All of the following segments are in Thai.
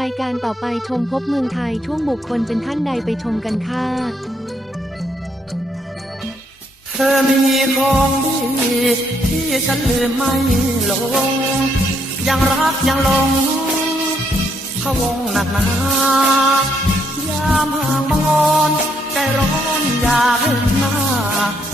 รายการต่อไปชมพบเมืองไทยช่วงบุคคลเป็นท่านใดไปชมกันค่ะ เธอมีของดีที่ฉันลืมไม่ลง ยังรักยังหลงพะวงหนักหนายามห่างบางอนใจร้อนอยากเห็นหน้า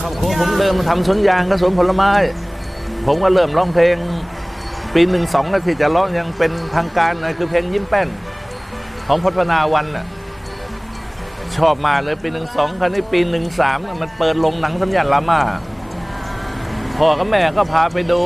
ครอบครัวผมเริ่มทำสวนยางกับสวนผลไม้ ผมก็เริ่มร้องเพลง ปีหนึ่งสองนาทีจะร้องยังเป็นทางการนะคือเพลงยิ้มแป้น ของพจนาวันน่ะชอบมาเลยปีหนึ่งสองคราวนี้ปีหนึ่งสามมันเปิดลงหนังสัญญาณลามาพ่อกับแม่ก็พาไปดู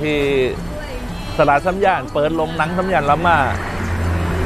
ที่ตลาดสัญญาณเปิดลงหนังสัญญาณลามา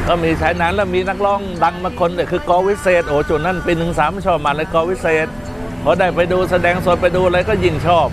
ก็มีฉายหนังแล้วมีนักร้องดังมาคนเดียวคือกอวิเศษ โอ้จุดนั้นปีหนึ่งสามชอบมาเลยกอวิเศษพอได้ไปดูแสดงสดไปดูอะไรก็ยิ่งชอบ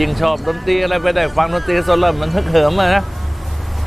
ยิ่งชอบดนตรีอะไรไปได้ฟังดนตรีสดแล้วมันฮึกเหิมอะนะ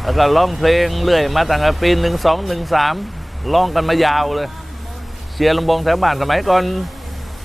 แล้วก็ร้องเพลงเรื่อยมาตั้งแต่ปีหนึ่งสองหนึ่งสามร้องกันมายาวเลย เชียร์ลำวงแถวบ้านสมัยก่อน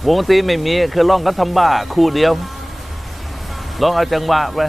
วงดนตรีไม่มีคือร้องกันทำบ้าคู่เดียวร้องเอาจังหวะไป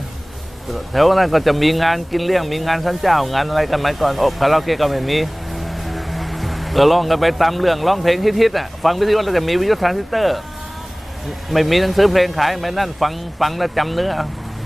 แถวนั้นก็จะมีงานกินเลี้ยงมีงานชั้นเจ้างานอะไรกันสมัยก่อนอ้คาราโอเกะก็ไม่มีก็ร้องกันไปตามเรื่องร้องเพลงฮิตๆอะฟังไปที่ว่าเราจะมีวิทยุทรานซิสเตอร์ ไม่มีหนังสือเพลงขายไม่นั่นฟังฟังแล้วจำเนื้อ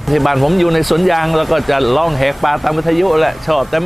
ที่บ้านผมอยู่ในสวนยางแล้วก็จะร้องแหกปลาตามวิทยุแหละชอบ แต่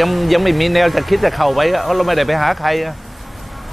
ยังยังไม่มีแนวจะคิดจะเข้าไปเพราะเราไม่ได้ไปหาใคร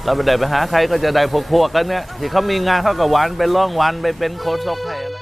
เราไม่ได้ไปหาใครก็จะได้พวกพวกกันเนี่ยที่เขามีงานเขาก็หวานไปร้องหวานไปเป็นโคศกให้อะไร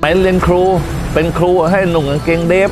ไปเรียนครูเป็นครูให้หนุ่มกางเกงเดฟ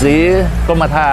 สีกรมาท่า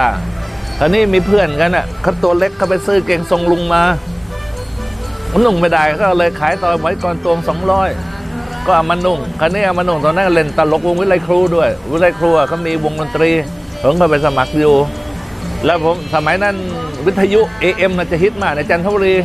ตอนนี้มีเพื่อนกันอะเขาตัวเล็กเขาไปซื้อเกงทรงลุงมา นนุ่งไม่ได้ก็เลยขายตอนไว้ก่อนตวงสองร้อยก็เอามานุ่งคันนี้เอามานุ่งตอนนั้นเล่นตลกวงวิไลครูด้วย วิไลครูเขามีวงดนตรีผมก็ไปสมัครอยู่ แล้วผมสมัยนั้นวิทยุ AM น่ะจะฮิตมากในจันทบุรี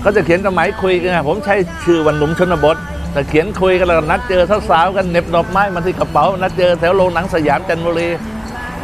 เขาจะเขียนจดหมายคุยกันผมใช้ชื่อวันหนุ่มชนบทแต่เขียนคุยกันแล้วก็นัดเจอสาวๆกันเน็บดอกไม้มาที่กระเป๋า นัดเจอแถวโรงหนังสยามจันทบุรี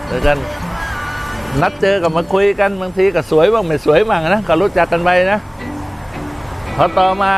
เจอกันนัดเจอกับมาคุยกันบางทีก็สวยบ้างไม่สวยบ้างนะก็รู้จักกันไปนะ พอต่อมา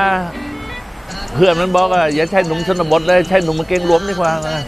เพื่อนมันบอกว่าอย่าใช้หนุ่มชนบทเลยใช้หนุ่มกางเกงหลวมดีกว่านะ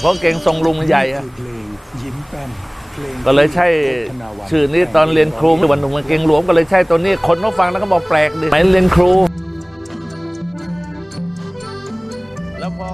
เพราะเกงทรงลุงมันใหญ่อะเพลงยิ้มแป้นเพลงก็เลยใช้ธนาวัลชื่อนี้ตอนเรียนครูวันหนุ่มกางเกงหลวมก็เลยใช้ตัวนี้คนเขาฟังแล้วก็บอกแปลกดิไหมเรียนครู แล้วพอ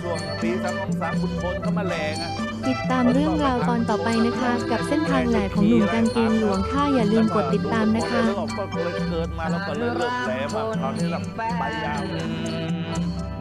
ช่วงปีสามสองสามคุณพลเข้ามาแรงอะ ติดตามเรื่องราวตอนต่อไปนะคะ กับเส้นทางแหลกของหนุ่มกางเกงหลวงค่ะอย่าลืมกดติดตามนะคะ ก็เลยเกิดมาแล้วก็เลยเลิกแหลมอะตอนนี้เราไปยาวเลย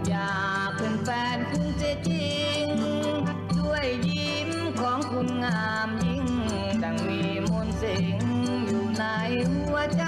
อยากเป็นแฟนคุณจะจริง ด้วยยิ้มของคุณงามยิ่ง ดังมีมนต์สิงอยู่ในหัวใจ